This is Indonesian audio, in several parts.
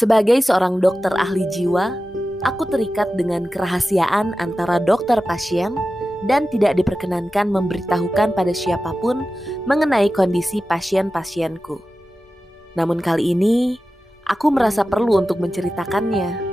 Sebagai seorang dokter ahli jiwa, aku terikat dengan kerahasiaan antara dokter pasien dan tidak diperkenankan memberitahukan pada siapa pun mengenai kondisi pasien-pasienku. Namun kali ini, aku merasa perlu untuk menceritakannya.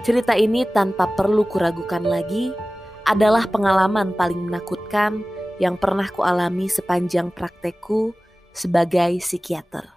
Cerita ini tanpa perlu kuragukan lagi adalah pengalaman paling menakutkan yang pernah kualami sepanjang praktekku sebagai psikiater.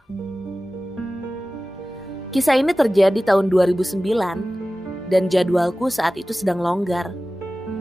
Kisah ini terjadi tahun 2009 dan jadwalku saat itu sedang longgar.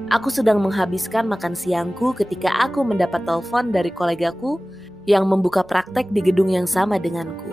Aku sedang menghabiskan makan siangku ketika aku mendapat telepon dari kolegaku yang membuka praktek di gedung yang sama denganku.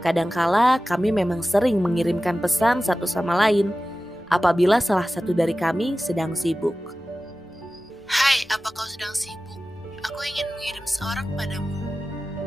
Kadangkala kami memang sering mengirimkan pesan satu sama lain apabila salah satu dari kami sedang sibuk. Hai, apa kau sedang sibuk? Aku ingin mengirim seorang padamu.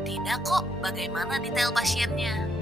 Tidak kok, bagaimana detail pasiennya?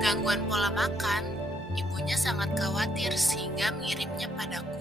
Gangguan pola makan, ibunya sangat khawatir sehingga mengirimnya padaku.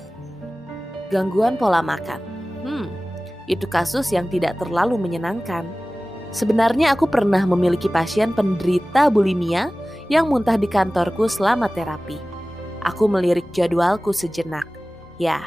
Gangguan pola makan. Hmm, itu kasus yang tidak terlalu menyenangkan. Sebenarnya aku pernah memiliki pasien penderita bulimia yang muntah di kantorku selama terapi. Aku melirik jadwalku sejenak. Ya,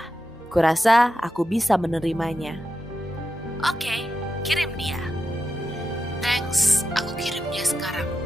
kurasa aku bisa menerimanya. Oke, kirim dia. Thanks, aku kirim dia sekarang.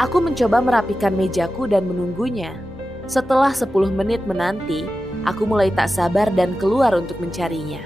Aku mencoba merapikan mejaku dan menunggunya. Setelah 10 menit menanti, aku mulai tak sabar dan keluar untuk mencarinya.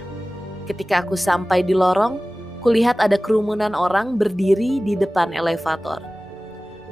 Ketika aku sampai di lorong, kulihat ada kerumunan orang berdiri di depan elevator.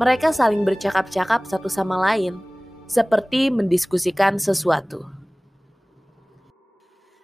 Mereka saling bercakap-cakap satu sama lain, seperti mendiskusikan sesuatu.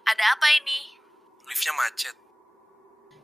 Ada apa ini? Liftnya macet.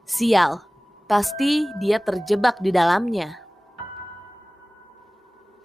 Sial, pasti dia terjebak di dalamnya.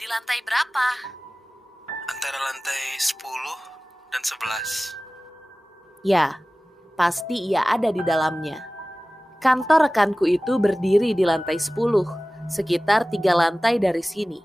Di lantai berapa? Antara lantai 10 dan 11. Ya, pasti ia ada di dalamnya. Kantor rekanku itu berdiri di lantai 10, sekitar tiga lantai dari sini.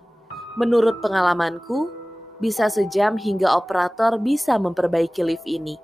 Menurut pengalamanku, bisa sejam hingga operator bisa memperbaiki lift ini.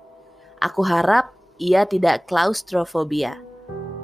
Aku harap ia tidak klaustrofobia.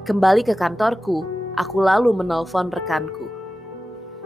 Kembali ke kantorku, aku lalu menelpon rekanku.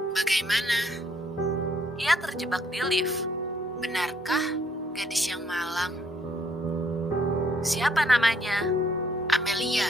Bagaimana? Ia terjebak di lift. Benarkah gadis yang malang? Siapa namanya? Amelia.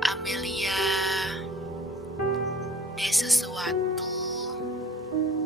Amelia. Dia sesuatu.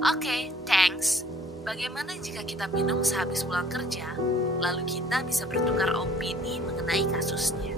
Oke, thanks. Bagaimana jika kita minum sehabis pulang kerja, lalu kita bisa bertukar opini mengenai kasusnya?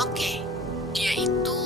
Oke, dia itu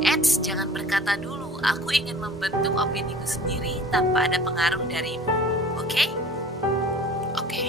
Eits, jangan berkata dulu, aku ingin membentuk opiniku sendiri tanpa ada pengaruh darimu. Oke? oke.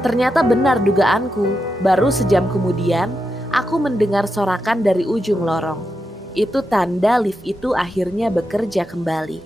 Ternyata benar dugaanku. Baru sejam kemudian, aku mendengar sorakan dari ujung lorong. Itu tanda lift itu akhirnya bekerja kembali.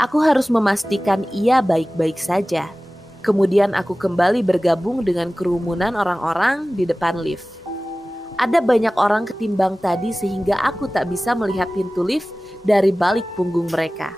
Aku harus memastikan ia baik-baik saja. Kemudian aku kembali bergabung dengan kerumunan orang-orang di depan lift. Ada banyak orang ketimbang tadi sehingga aku tak bisa melihat pintu lift dari balik punggung mereka.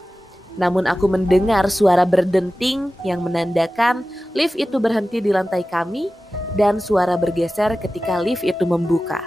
Namun aku mendengar suara berdenting yang menandakan lift itu berhenti di lantai kami dan suara bergeser ketika lift itu membuka.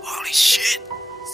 Holy shit.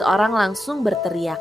Seorang langsung berteriak.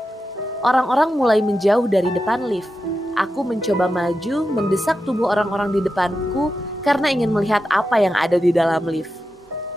Orang-orang mulai menjauh dari depan lift. Aku mencoba maju, mendesak tubuh orang-orang di depanku karena ingin melihat apa yang ada di dalam lift.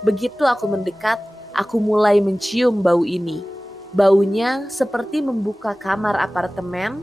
Begitu aku mendekat, aku mulai mencium bau ini. Baunya seperti membuka kamar apartemen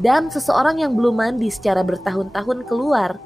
dan seseorang yang belum mandi secara bertahun-tahun keluar.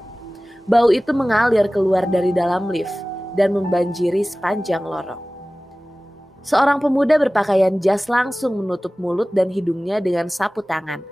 Bau itu mengalir keluar dari dalam lift dan membanjiri sepanjang lorong. Seorang pemuda berpakaian jas langsung menutup mulut dan hidungnya dengan sapu tangan.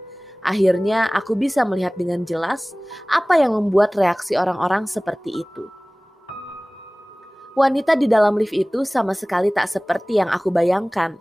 Akhirnya aku bisa melihat dengan jelas apa yang membuat reaksi orang-orang seperti itu. Wanita di dalam lift itu sama sekali tak seperti yang aku bayangkan.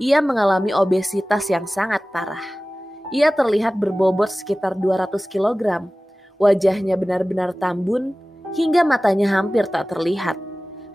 Ia mengalami obesitas yang sangat parah. Ia terlihat berbobot sekitar 200 kg. Wajahnya benar-benar tambun hingga matanya hampir tak terlihat.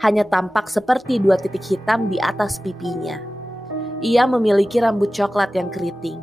Hanya tampak seperti dua titik hitam di atas pipinya. Ia memiliki rambut coklat yang keriting.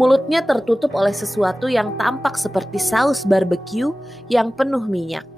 Mulutnya tertutup oleh sesuatu yang tampak seperti saus barbecue yang penuh minyak.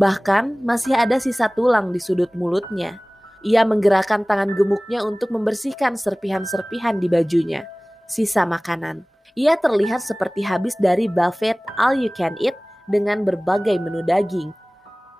Bahkan masih ada sisa tulang di sudut mulutnya. Ia menggerakkan tangan gemuknya untuk membersihkan serpihan-serpihan di bajunya, sisa makanan. Ia terlihat seperti habis dari buffet all you can eat dengan berbagai menu daging.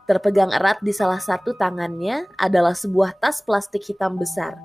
Terpegang erat di salah satu tangannya adalah sebuah tas plastik hitam besar,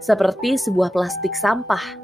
seperti sebuah plastik sampah.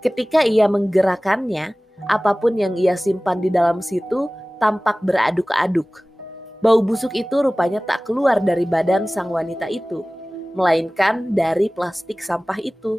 Ketika ia menggerakkannya, apa pun yang ia simpan di dalam situ tampak beraduk-aduk. Bau busuk itu rupanya tak keluar dari badan sang wanita itu, melainkan dari plastik sampah itu.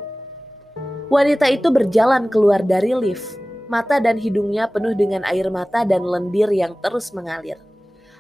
Wanita itu berjalan keluar dari lift, mata dan hidungnya penuh dengan air mata dan lendir yang terus mengalir.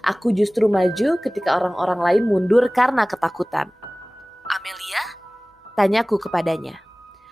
Aku justru maju ketika orang-orang lain mundur karena ketakutan. Amelia? Tanyaku kepadanya.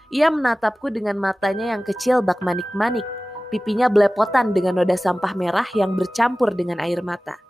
Ia menatapku dengan matanya yang kecil bak manik-manik. Pipinya belepotan dengan noda sampah merah yang bercampur dengan air mata.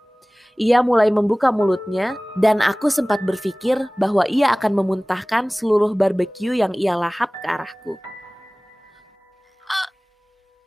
Ia mulai membuka mulutnya dan aku sempat berpikir bahwa ia akan memuntahkan seluruh barbeque yang ia lahap ke arahku.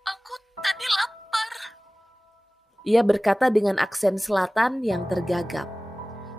Aku tadi lapar. Ia berkata dengan aksen selatan yang tergagap.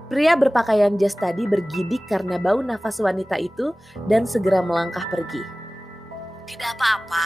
Pria berpakaian jas tadi bergidik karena bau nafas wanita itu dan segera melangkah pergi. Tidak apa-apa.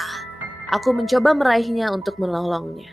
Aku mencoba meraihnya untuk menolongnya.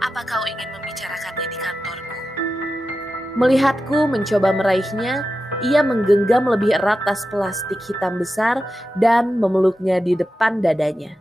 Apa kau ingin membicarakannya di kantorku? Melihatku mencoba meraihnya, ia menggenggam lebih erat tas plastik hitam besar dan memeluknya di depan dadanya.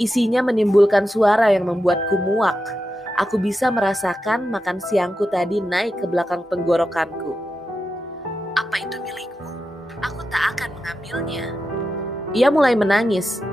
Isinya menimbulkan suara yang membuatku muak. Aku bisa merasakan makan siangku tadi naik ke belakang tenggorokanku. Apa itu milikmu? Aku tak akan mengambilnya. Ia mulai menangis.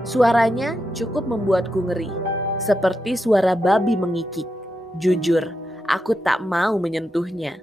Suaranya cukup membuatku ngeri, seperti suara babi mengikik. Jujur, aku tak mau menyentuhnya.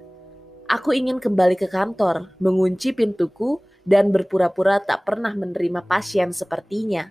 Aku ingin kembali ke kantor, mengunci pintuku, dan berpura-pura tak pernah menerima pasien sepertinya.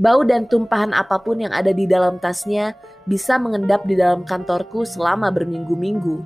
Bau dan tumpahan apa pun yang ada di dalam tasnya bisa mengendap di dalam kantorku selama berminggu-minggu.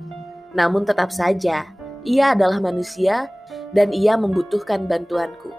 Namun tetap saja, ia adalah manusia dan ia membutuhkan bantuanku.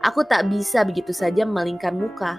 Aku tak bisa begitu saja memalingkan muka.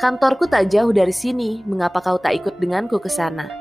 Kantorku tak jauh dari sini, mengapa kau tak ikut denganku ke sana?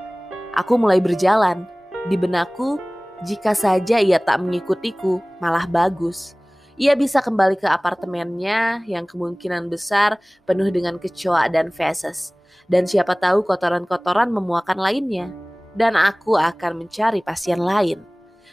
Aku mulai berjalan. Di benakku, jika saja ia tak mengikutiku, malah bagus. Ia bisa kembali ke apartemennya yang kemungkinan besar penuh dengan kecoa dan feses. Dan siapa tahu kotoran-kotoran memuakan lainnya. Dan aku akan mencari pasien lain.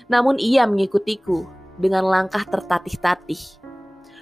Namun ia mengikutiku dengan langkah tertatih-tatih.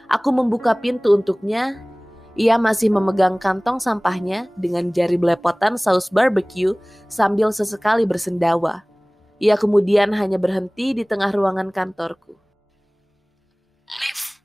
Aku membuka pintu untuknya. Ia masih memegang kantong sampahnya dengan jari belepotan saus barbecue sambil sesekali bersendawa. Ia kemudian hanya berhenti di tengah ruangan kantorku. Lift.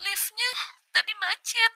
Liftnya tadi macet.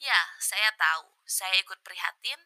Ya, saya tahu. Saya ikut prihatin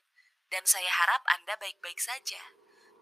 dan saya harap Anda baik-baik saja.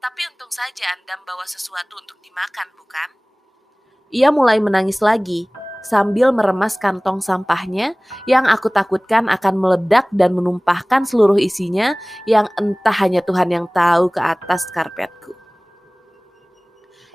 Tapi untung saja Anda membawa sesuatu untuk dimakan, bukan? Ia mulai menangis lagi sambil meremas kantong sampahnya yang aku takutkan akan meledak dan menumpahkan seluruh isinya yang entah hanya Tuhan yang tahu ke atas karpetku.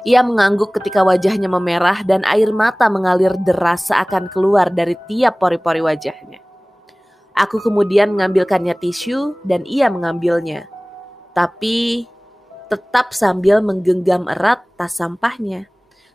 Ia mengangguk ketika wajahnya memerah dan air mata mengalir deras seakan keluar dari tiap pori-pori wajahnya. Aku kemudian mengambilkannya tisu dan ia mengambilnya. Tapi tetap sambil menggenggam erat tas sampahnya.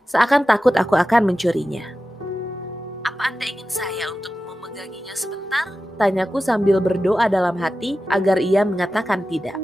Seakan takut aku akan mencurinya. Apa Anda ingin saya untuk memeganginya sebentar? Tanyaku sambil berdoa dalam hati agar ia mengatakan tidak.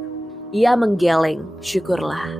Ia menggeleng, syukurlah.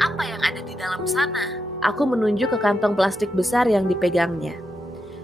Apa yang ada di dalam sana? Aku menunjuk ke kantong plastik besar yang dipegangnya.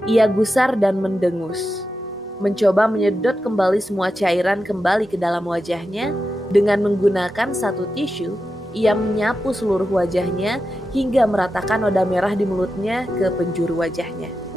Ia gusar dan mendengus. Mencoba menyedot kembali semua cairan kembali ke dalam wajahnya dengan menggunakan satu tisu. Ia menyapu seluruh wajahnya hingga meratakan noda merah di mulutnya ke penjuru wajahnya.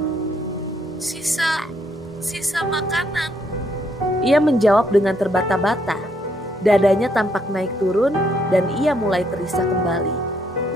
Sisa, sisa makanan. Ia menjawab dengan terbata-bata. Dadanya tampak naik turun dan ia mulai terisak kembali.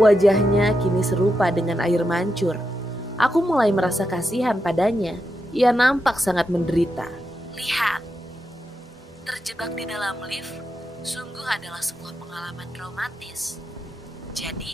Wajahnya kini serupa dengan air mancur. Aku mulai merasa kasihan padanya. Ia nampak sangat menderita. Lihat, terjebak di dalam lift sungguh adalah sebuah pengalaman traumatis. Jadi,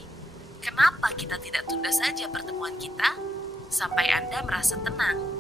kenapa kita tidak tunda saja pertemuan kita sampai Anda merasa tenang?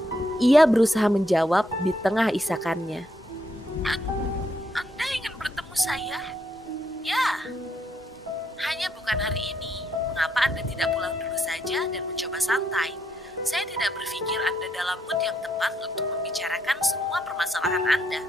Ia berusaha menjawab di tengah isakannya. An- Anda ingin bertemu saya? Ya, hanya bukan hari ini. Mengapa Anda tidak pulang dulu saja dan mencoba santai? Saya tidak berpikir Anda dalam mood yang tepat untuk membicarakan semua permasalahan Anda.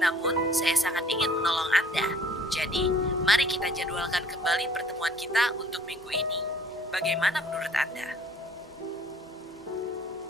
Namun, saya sangat ingin menolong Anda. Jadi, mari kita jadwalkan kembali pertemuan kita untuk minggu ini. Bagaimana menurut Anda?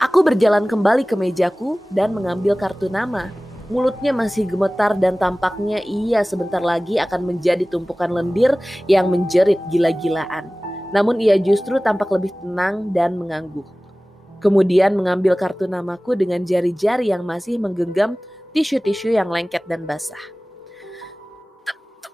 Aku berjalan kembali ke mejaku dan mengambil kartu nama. Mulutnya masih gemetar dan tampaknya ia sebentar lagi akan menjadi tumpukan lendir yang menjerit gila-gilaan. Namun ia justru tampak lebih tenang dan mengangguk. Kemudian mengambil kartu namaku dengan jari-jari yang masih menggenggam tisu-tisu yang lengket dan basah.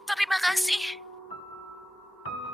Terima kasih.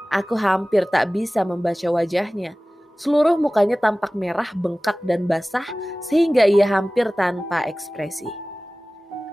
Aku hampir tak bisa membaca wajahnya. Seluruh mukanya tampak merah, bengkak, dan basah sehingga ia hampir tanpa ekspresi.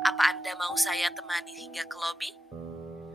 Apa Anda mau saya temani hingga ke lobi?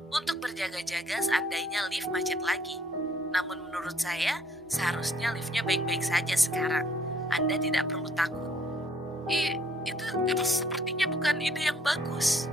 Untuk berjaga-jaga seandainya lift macet lagi. Namun menurut saya, seharusnya liftnya baik-baik saja sekarang. Anda tidak perlu takut. I, itu, itu sepertinya bukan ide yang bagus.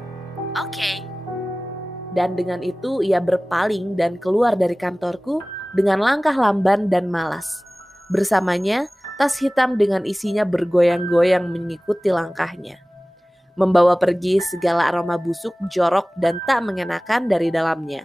Oke. Okay. Dan dengan itu ia berpaling dan keluar dari kantorku dengan langkah lamban dan malas. Bersamanya, tas hitam dengan isinya bergoyang-goyang mengikuti langkahnya. Membawa pergi segala aroma busuk, jorok, dan tak mengenakan dari dalamnya.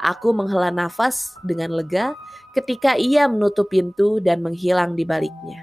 Aku menghela nafas dengan lega ketika ia menutup pintu dan menghilang di baliknya.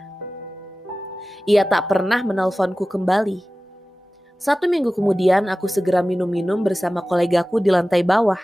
Ia tak pernah menelponku kembali. Satu minggu kemudian aku segera minum-minum bersama kolegaku di lantai bawah.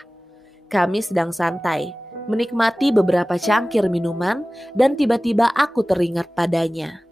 Kami sedang santai, menikmati beberapa cangkir minuman dan tiba-tiba aku teringat padanya.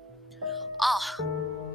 Oh,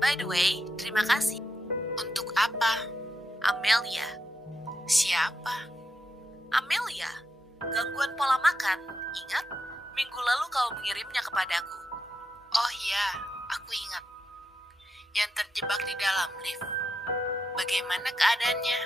by the way, terima kasih. Untuk apa? Amelia. Siapa? Amelia, gangguan pola makan. Ingat, minggu lalu kau mengirimnya kepadaku. Oh iya, aku ingat. Yang terjebak di dalam lift. Bagaimana keadaannya?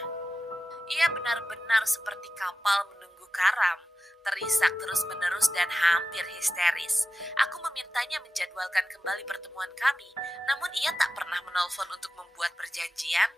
Ia benar-benar seperti kapal menunggu karam, terisak terus-menerus dan hampir histeris. Aku memintanya menjadwalkan kembali pertemuan kami, namun ia tak pernah menelpon untuk membuat perjanjian.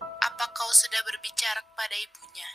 Apa kau sudah berbicara kepada ibunya?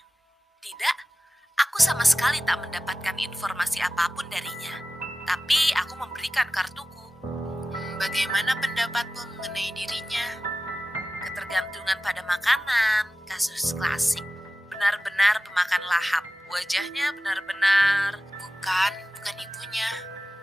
Tidak, aku sama sekali tak mendapatkan informasi apa pun darinya. Tapi aku memberikan kartuku. Bagaimana pendapatmu mengenai dirinya? Ketergantungan pada makanan, kasus klasik. Benar-benar pemakan lahap. Wajahnya benar-benar... Bukan, bukan ibunya.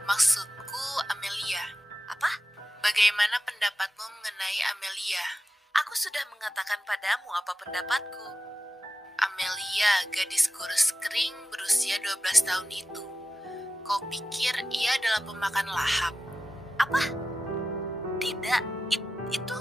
Maksudku Amelia. Apa? Bagaimana pendapatmu mengenai Amelia? Aku sudah mengatakan padamu apa pendapatku. Amelia, gadis kurus kering berusia 12 tahun itu. Kau pikir ia adalah pemakan lahap? Apa? Tidak, it, itu...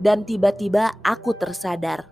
Dan tiba-tiba aku tersadar.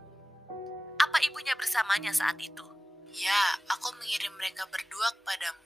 Apa ibunya bersamanya saat itu? Ya, aku mengirim mereka berdua kepadamu.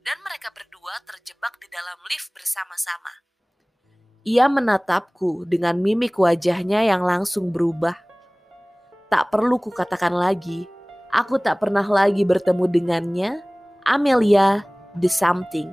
Dan mereka berdua terjebak di dalam lift bersama-sama. Ia menatapku dengan mimik wajahnya yang langsung berubah. Tak perlu kukatakan lagi, aku tak pernah lagi bertemu dengannya, Amelia the something.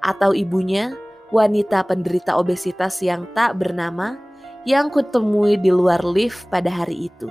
Atau ibunya, wanita penderita obesitas yang tak bernama yang kutemui di luar lift pada hari itu.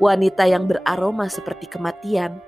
Wanita yang beraroma seperti kematian,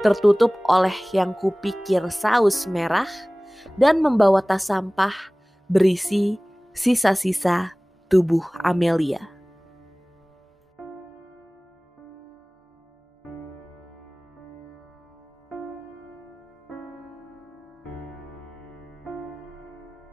tertutup oleh yang kupikir saus merah dan membawa tas sampah berisi sisa-sisa tubuh Amelia.